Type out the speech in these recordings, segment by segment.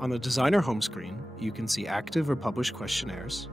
On the designer home screen, you can see active or published questionnaires.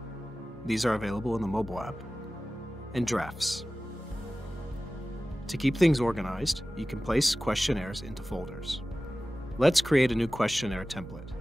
These are available in the mobile app. And drafts. To keep things organized, you can place questionnaires into folders. Let's create a new questionnaire template.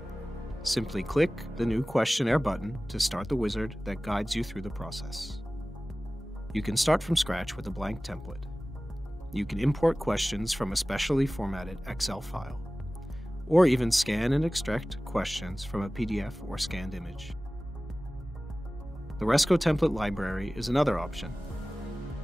Simply click the New Questionnaire button to start the wizard that guides you through the process. You can start from scratch with a blank template. You can import questions from a specially formatted Excel file, or even scan and extract questions from a PDF or scanned image. The Resco template library is another option.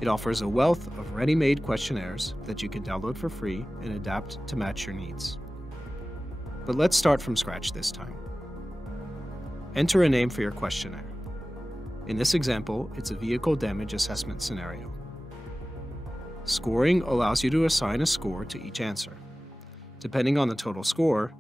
It offers a wealth of ready-made questionnaires that you can download for free and adapt to match your needs. But let's start from scratch this time. Enter a name for your questionnaire. In this example, it's a vehicle damage assessment scenario. Scoring allows you to assign a score to each answer. Depending on the total score,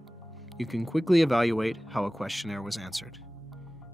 you can quickly evaluate how a questionnaire was answered.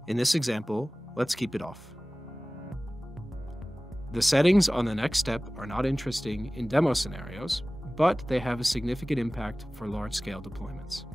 In this example, let's keep it off. The settings on the next step are not interesting in demo scenarios, but they have a significant impact for large-scale deployments.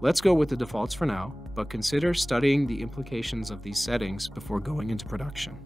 Let's go with the defaults for now, but consider studying the implications of these settings before going into production.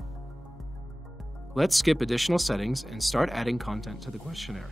Let's skip additional settings and start adding content to the questionnaire.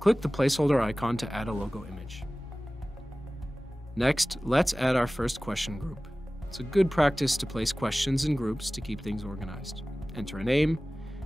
Click the placeholder icon to add a logo image. Next, let's add our first question group. It's a good practice to place questions in groups to keep things organized. Enter a name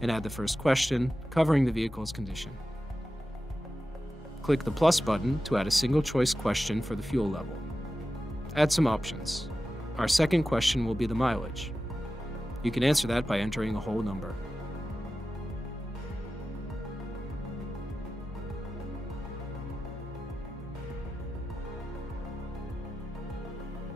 and add the first question, covering the vehicle's condition. Click the plus button to add a single choice question for the fuel level. Add some options. Our second question will be the mileage. You can answer that by entering a whole number.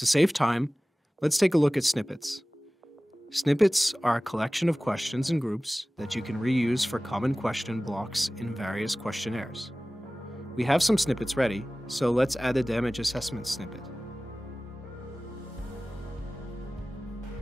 To save time, let's take a look at snippets. Snippets are a collection of questions and groups that you can reuse for common question blocks in various questionnaires. We have some snippets ready, so let's add a damage assessment snippet.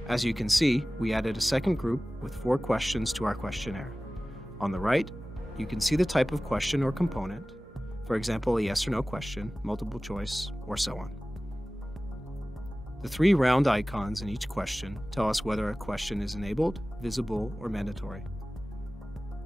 As you can see, we added a second group with four questions to our questionnaire. On the right, you can see the type of question or component, for example, a yes or no question, multiple choice, or so on. The three round icons in each question tell us whether a question is enabled, visible, or mandatory.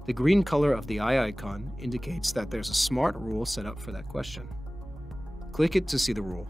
The green color of the eye icon indicates that there's a smart rule set up for that question. Click it to see the rule.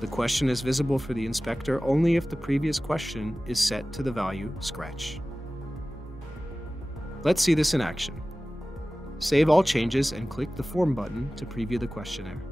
The question is visible for the inspector only if the previous question is set to the value scratch. Let's see this in action. Save all changes and click the Form button to preview the questionnaire.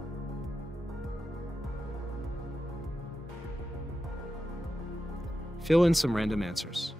Fill in some random answers.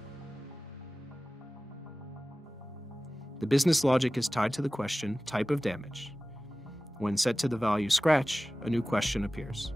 The business logic is tied to the question type of damage. When set to the value scratch, a new question appears.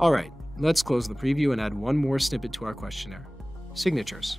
Alright, let's close the preview and add one more snippet to our questionnaire. Signatures.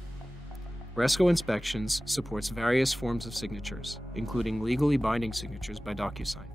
Resco Inspections supports various forms of signatures, including legally binding signatures by DocuSign.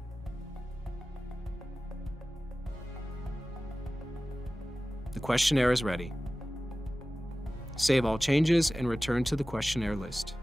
The questionnaire is ready. Save all changes and return to the questionnaire list.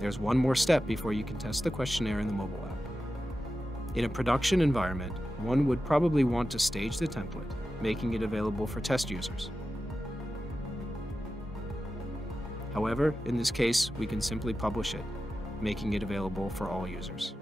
There's one more step before you can test the questionnaire in the mobile app. In a production environment, one would probably want to stage the template, making it available for test users. However, in this case, we can simply publish it, making it available for all users.